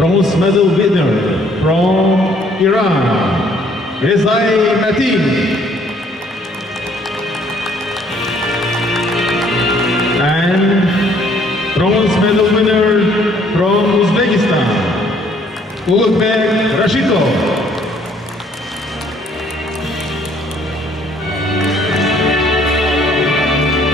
bronze medal winner from Iran, Rezaei Matin. And bronze medal winner from Uzbekistan, Ulugbek Rashitov.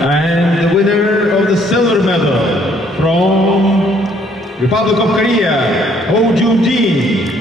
And the winner of the silver medal from Republic of Korea, Ho Jun Jin.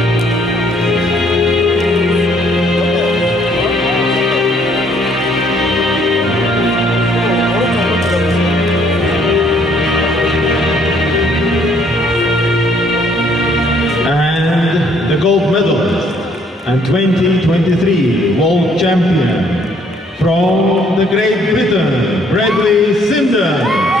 And 2023 world champion from the Great Britain, Bradly Sinden.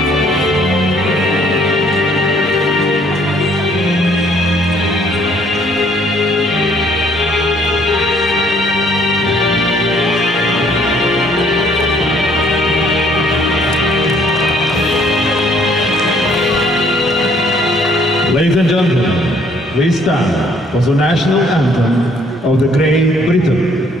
Ladies and gentlemen, please stand for the national anthem of the Great Britain.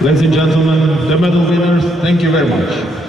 Ladies and gentlemen, the medal winners, thank you very much.